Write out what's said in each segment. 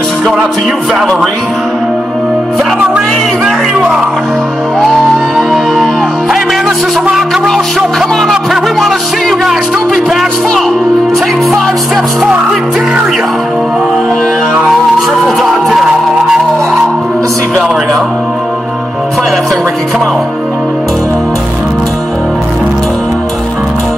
This is going out to you, Valerie.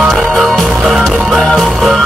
over, over, over, over.